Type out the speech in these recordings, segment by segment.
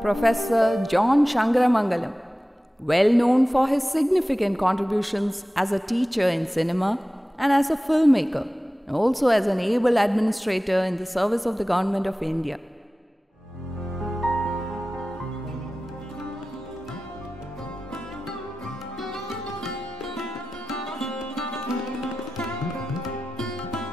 Professor John Shankaramangalam, well known for his significant contributions as a teacher in cinema and as a filmmaker, also as an able administrator in the service of the Government of India.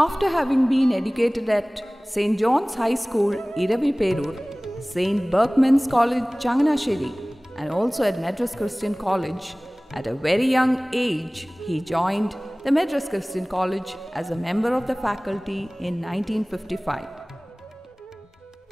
After having been educated at St. John's High School, Iraviperur, St. Berchmans College, Changanasheri, and also at Madras Christian College, at a very young age, he joined the Madras Christian College as a member of the faculty in 1955.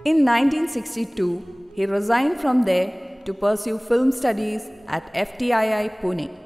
In 1962, he resigned from there to pursue film studies at FTII Pune.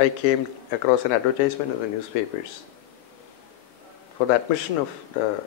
I came across an advertisement in the newspapers for the admission of the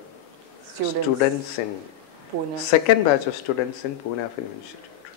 Students. students, in Pune. second batch of students in Pune Film Institute.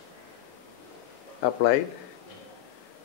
Applied,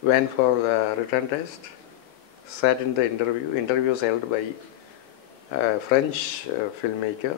went for the written test, sat in the interview. Interview was held by a French uh, filmmaker,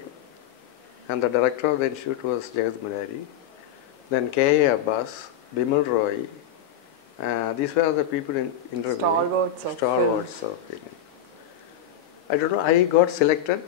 and the director of the institute was Jagat Murari. Then K. A. Abbas, Bimal Roy. Uh, these were the people in interview. Stalwarts of Stalwarts of film. I don't know. I got selected.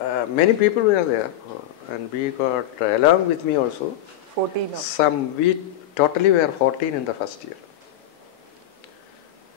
Uh, many people were there, uh, and we got uh, along with me also. 14 Some we totally were 14 in the first year.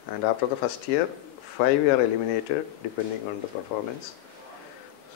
And after the first year, five were eliminated depending on the performance.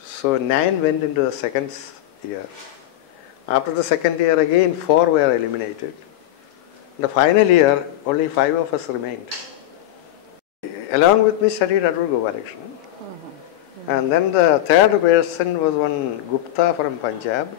So nine went into the second year. After the second year, again four were eliminated. The final year, only five of us remained. Along with me studied Adoor Gopalakrishnan. And then the third person was one Gupta from Punjab,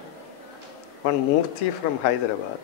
one Murthy from Hyderabad,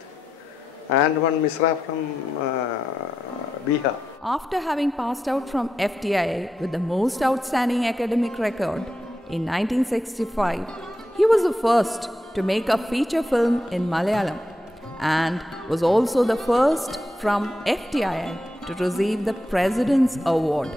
and one Misra from uh, Bihar. After having passed out from FTII with the most outstanding academic record in 1965, he was the first to make a feature film in Malayalam and was also the first from FTII to receive the President's Award.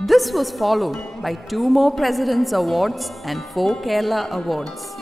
This was followed by two more President's Awards and four Kerala Awards.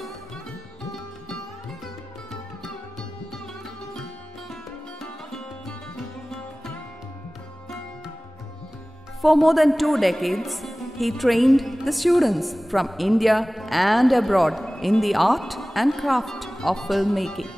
For more than two decades, he trained the students from India and abroad in the art and craft of filmmaking.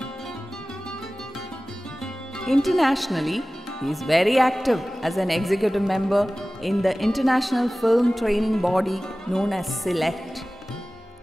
Internationally, he is very active as an executive member in the international film training body known as CILECT,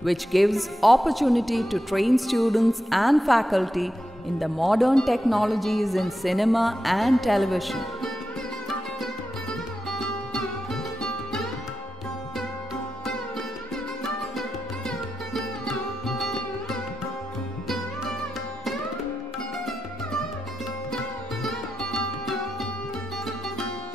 which gives opportunity to train students and faculty in the modern technologies in cinema and television.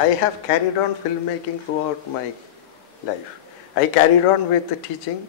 I have carried on filmmaking throughout my life. I carried on with the teaching,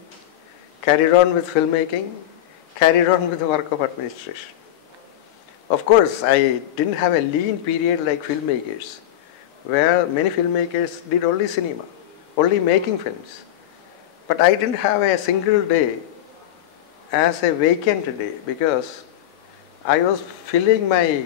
carried on with filmmaking, carried on with the work of administration. Of course, I didn't have a lean period like filmmakers, where many filmmakers did only cinema, only making films. But I didn't have a single day as a vacant day because I was filling my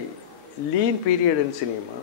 lean period in cinema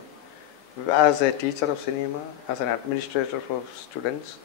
as a teacher of cinema, as an administrator for students,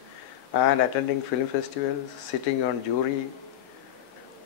and attending film festivals, sitting on jury.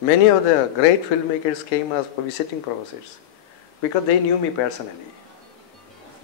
Many of the great filmmakers came as visiting professors because they knew me personally.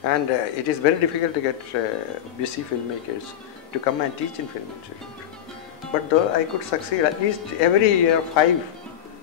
And uh, it is very difficult to get uh, busy filmmakers to come and teach in film institute. But though I could succeed, at least every year five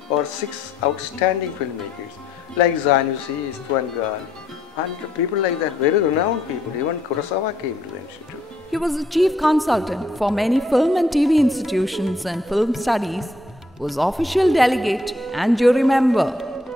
or six outstanding filmmakers like Zanussi, Istvan Gal, and people like that, very renowned people. Even Kurosawa came to the institute. He was the chief consultant for many film and TV institutions and film studies, was official delegate and jury member,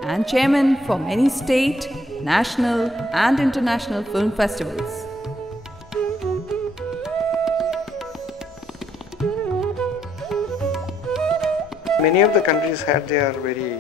and chairman for many state, national, and international film festivals. Many of the countries had their very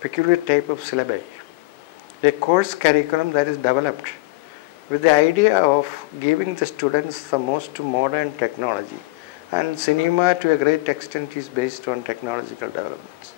peculiar type of syllabi, a course curriculum that is developed with the idea of giving the students the most modern technology. And cinema to a great extent is based on technological developments.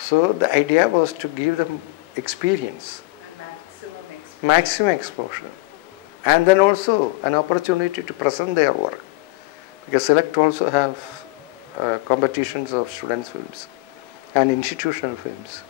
So the idea was to give them experience, maximum exposure, and then also an opportunity to present their work. Because CILECT also have uh, competitions of students' films and institutional films.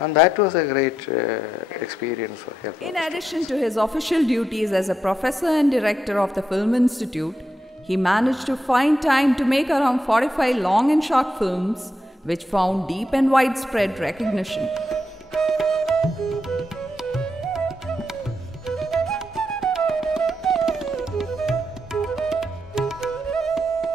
And that was a great uh, experience for him. In addition to his official duties as a professor and director of the Film Institute, he managed to find time to make around 45 long and short films which found deep and widespread recognition.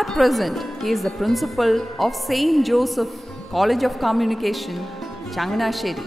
At present, he is the principal of St. Joseph College of Communication, Changanasheri.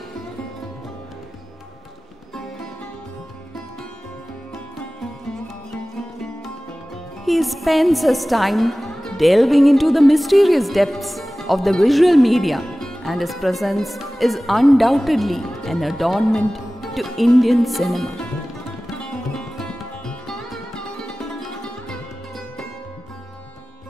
He spends his time delving into the mysterious depths of the visual media, and his presence is undoubtedly an adornment to Indian cinema.